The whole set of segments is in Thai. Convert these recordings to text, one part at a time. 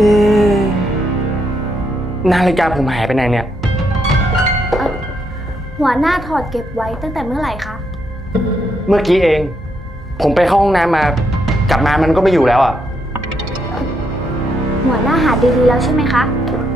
เอ๊ะนาฬิกาผมหายไปไหนเนี่ย หัวหน้าถอดเก็บไว้ตั้งแต่เมื่อไหร่คะ เมื่อกี้เอง ผมไปเข้าห้องน้ำมากลับมามันก็ไม่อยู่แล้วอะ หัวหน้าหาดีๆแล้วใช่ไหมคะ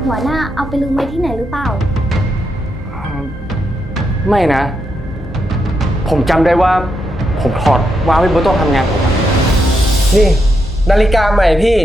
หัวหน้าเอาไปลืมไว้ที่ไหนหรือเปล่า ไม่นะ ผมจำได้ว่า ผมถอดวางไว้บนโต๊ะทำงานผมอะนี่ นาฬิกาใหม่พี่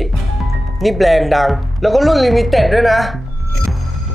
นี่แบรนด์ดัง แล้วก็รุ่นลิมิเต็ดด้วยนะ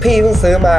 พี่เพิ่งซื้อมา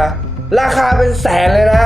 ราคาเป็นแสนเลยนะ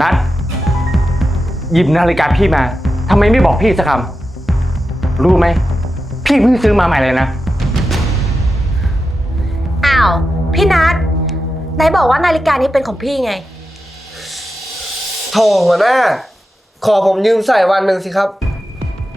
นัดหยิบนาฬิกาพี่มาทำไมไม่บอกพี่สักคำรู้ไหม พี่เพิ่งซื้อมาใหม่เลยนะ อ้าว พี่นัทไหนบอกว่านาฬิกานี้เป็นของพี่ไง โถหัวหน้า ขอผมยืมใส่วันหนึ่งสิครับ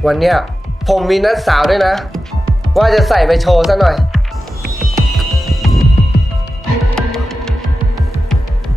วันเนี้ยผมมีนัดสาวด้วยนะ ว่าจะใส่ไปโชว์ซะหน่อย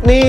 นี่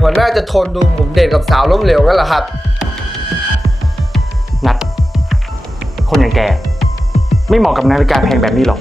หัวหน้าจะทนดูผมเดทกับสาวล้มเหลวงั้นเหรอครับ นัด คนอย่างแก ไม่เหมาะกับนาฬิกาแพงแบบนี้หรอก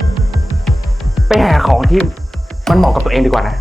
ไปหาของที่มันเหมาะกับตัวเองดีกว่านะ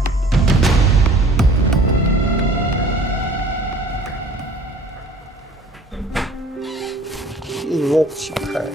งกชิบหาย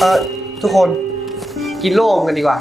เออทุกคนกินโล่งกันดีกว่า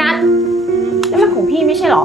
นัทนี่มันของพี่ไม่ใช่หรอ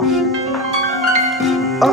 เอ๋อ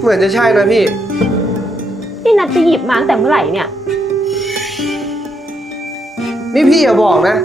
เหมือนจะใช่นะพี่ นี่นัทจะหยิบมาตั้งแต่เมื่อไหร่เนี่ย นี่พี่อย่าบอกนะ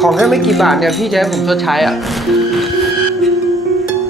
ของแค่ไม่กี่บาทเนี่ยพี่จะให้ผมชดใช้อะ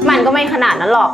มันก็ไม่ขนาดนั้นหรอก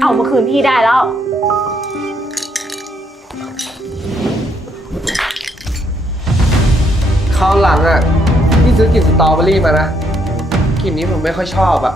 เอามาคืนพี่ได้แล้ว หลังอะพี่ซื้อกลิ่นสตรอเบอรี่มานะกลิ่นนี้ผมไม่ค่อยชอบอะ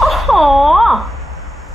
โอ้โห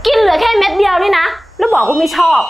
กินเหลือแค่เม็ดเดียวนี่นะ แล้วบอกว่าไม่ชอบ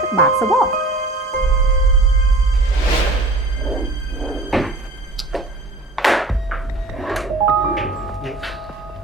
จะบาปซะบ่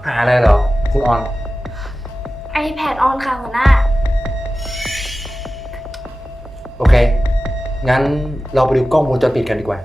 หาอะไรเหรอ คุณออน iPad on ค่ะหัวหน้า โอเค งั้นเราไปดูกล้องวงจรปิดกันดีกว่า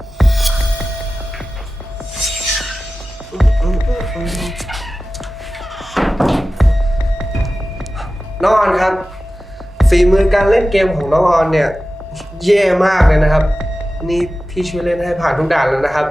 น้องออนครับฝีมือการเล่นเกมของน้องออนเนี่ย แย่มากเลยนะครับ นี่พี่ช่วยเล่นให้ผ่านทุกด่านแล้วนะครับ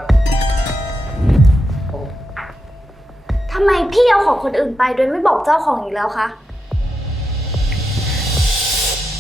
ำไมพี่เอาของคนอื่นไปโดยไม่บอกเจ้าของอีกแล้วคะ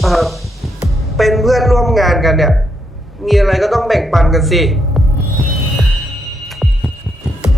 เออเป็นเพื่อนร่วมงานกันเนี่ย มีอะไรก็ต้องแบ่งปันกันสิ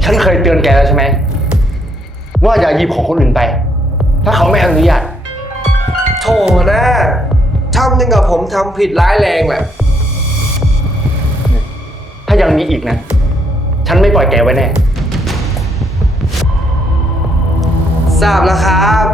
ฉันเคยเตือนแกแล้วใช่ไหม ว่าอย่าหยิบของคนอื่นไป ถ้าเขาไม่อนุญาต โถนะทำยังกับผมทำผิดร้ายแรงแหละ ถ้ายังมีอีกนะ ฉันไม่ปล่อยแกไว้แน่ ทราบแล้วครับ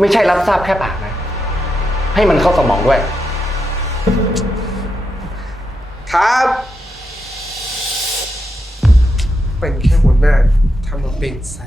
ไม่ใช่รับทราบแค่ปากนะ ให้มันเข้าสมองด้วย ครับ เป็นแค่หัวหน้าทำมาเป็นใส่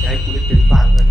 อย่าให้กูได้เป็นบางเลย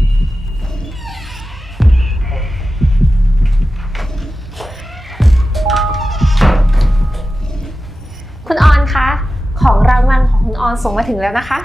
คุณออนคะ ของรางวัลของคุณออนส่งมาถึงแล้วนะคะ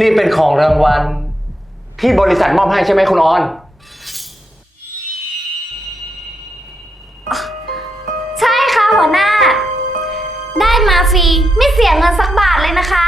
นี่เป็นของรางวัลที่บริษัทมอบให้ใช่ไหมคุณออน ใช่ค่ะหัวหน้า ได้มาฟรีไม่เสียเงินสักบาทเลยนะคะ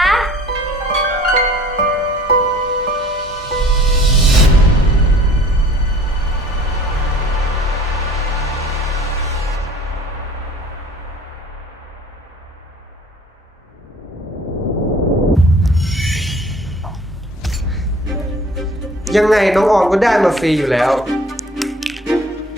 ยังไงน้องออนก็ได้มาฟรีอยู่แล้ว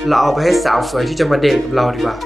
เราเอาไปให้สาวสวยที่จะมาเดทกับเราดีกว่า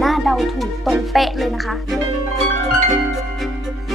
หน้าเดาถูกตรงเป๊ะเลยนะคะ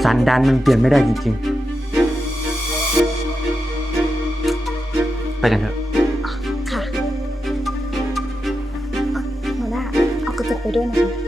สันดานมันเปลี่ยนไม่ได้จริงๆ ไปกันเถอะ ค่ะหน้าเอากระจกไปด้วยนะคะ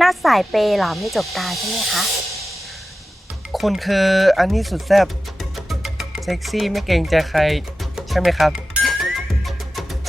นัดสายเปย์เหรอไม่จบตาใช่ไหมคะ คุณคืออันนี้สุดแซ่บเซ็กซี่ไม่เกรงใจใครใช่ไหมครับ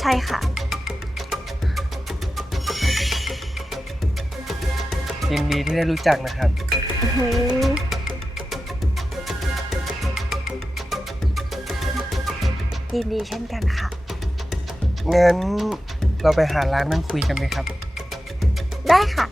ใช่ค่ะ ยินดีที่ได้รู้จักนะครับอื้อหือยินดีเช่นกันค่ะ งั้นเราไปหาร้านนั่งคุยกันไหมครับ ได้ค่ะ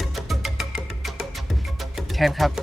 แคนครับ ค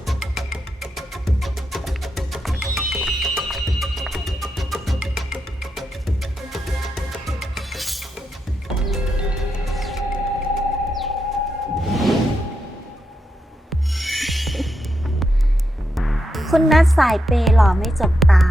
ุณนัดสายเปย์หล่อไม่จบตา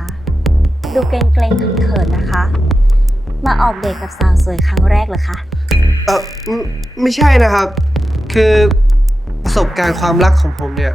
ดูเกรงเกรงๆเขินๆนะคะ มาออกเดทกับสาวสวยครั้งแรกเหรอคะ เออไม่ไม่ใช่นะครับ คือประ สบการณ์ความรักของผมเนี่ย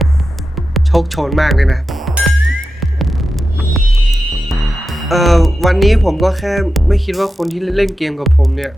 โชคโชนมากเลยนะครับเอ่อวันนี้ผมก็แค่ไม่คิดว่าคนที่เล่นเกมกับผมเนี่ย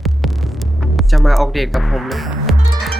จะมาออกเดทกับผมนะครับ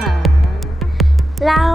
อ่าแล้ว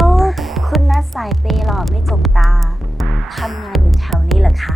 คุณนัดสายเปย์หล่อไม่จบตาทำงานอยู่แถวนี้เหรอคะ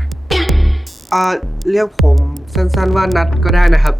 อ่าเรียกผมสั้นๆว่านัดก็ได้นะครับ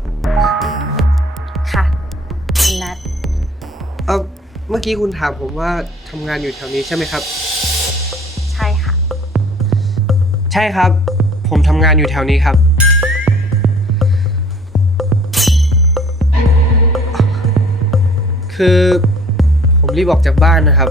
เมื่อกี้คุณถามผมว่าทำงานอยู่แถวนี้ใช่ไหมครับ ใช่ค่ะ ใช่ครับ ผมทำงานอยู่แถวนี้ครับ คือผมรีบออกจากบ้านนะครับ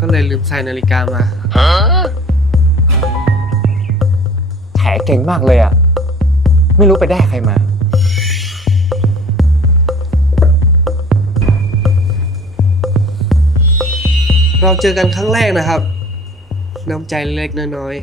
ก็เลยลืมใส่นาฬิกามา แถเก่งมากเลยอะไม่รู้ไปได้ใครมา เราเจอกันครั้งแรกนะครับ น้ำใจเล็กๆน้อย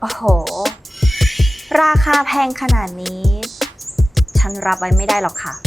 โอ้โห ราคาแพงขนาดนี้ ฉันรับไว้ไม่ได้หรอกค่ะๆ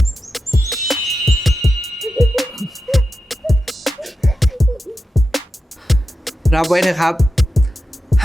รับไว้เถอะครับ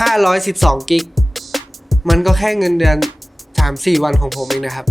512 กิก มันก็แค่เงินเดือน 3-4 วันของผมเองนะครับ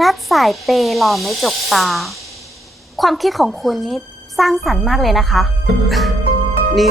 นัดสายเปย์หล่อไม่จกตา ความคิดของคุณนี่สร้างสรรค์มากเลยนะคะ นี่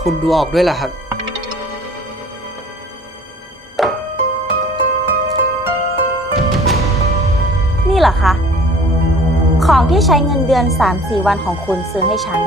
คุณดูออกด้วยเหรอครับ นี่เหรอคะ ของที่ใช้เงินเดือน 3-4 วันของคุณซื้อให้ฉัน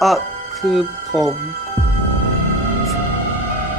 เออคือผม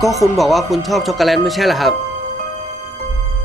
ก็คุณบอกว่าคุณชอบช็อกโกแลตไม่ใช่เหรอครับ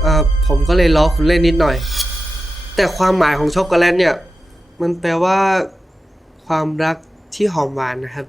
เออผมก็เลยล้อคุณเล่นนิดหน่อย แต่ความหมายของช็อกโกแลตเนี่ย มันแปลว่า ความรักที่หอมหวานนะครับ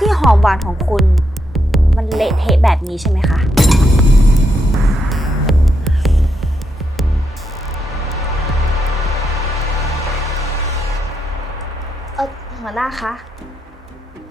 ที่หอมหวานของคุณ มันเละเทะแบบนี้ใช่ไหมคะ เออหัวหน้าคะ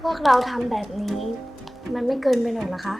พวกเราทำแบบนี้ มันไม่เกินไปหน่อยเหรอคะ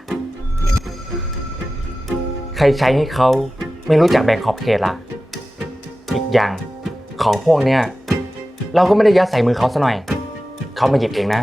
ใครใช้ให้เขาไม่รู้จักแบ่งขอบเขตละอีกอย่างของพวกเนี้ยเราก็ไม่ได้ยัดใส่มือเขาซะหน่อย เขามาหยิบเองนะ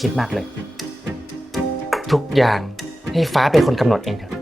คิดมากเลย ทุกอย่างให้ฟ้าเป็นคนกำหนดเองเถอะ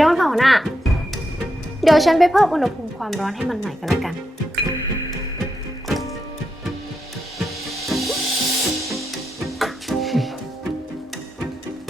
ดี๋ยวก่อนค่ะหัวหน้าเดี๋ยวฉันไปเพิ่มอุณหภูมิความร้อนให้มันหน่อยก็แล้วกัน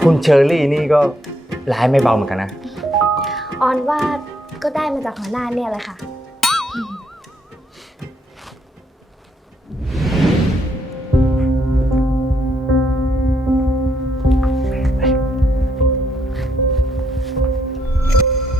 คุณเชอรี่นี่ก็ร้ายไม่เบาเหมือนกันนะ ออนว่าก็ได้มาจากหัวหน้าเนี่ยแหละค่ะ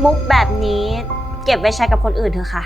มุกแบบนี้เก็บไว้ใช้กับคนอื่นเถอะค่ะ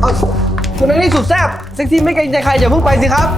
เอาคุณนั่นนี่สุดแซ่บเซ็กซี่ไม่เกรงใจใครอย่าเพิ่งไปสิครับ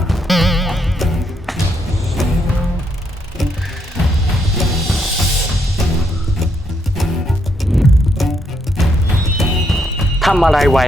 ทำอะไรไว้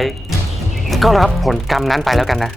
ก็รับผลกรรมนั้นไปแล้วกันนะ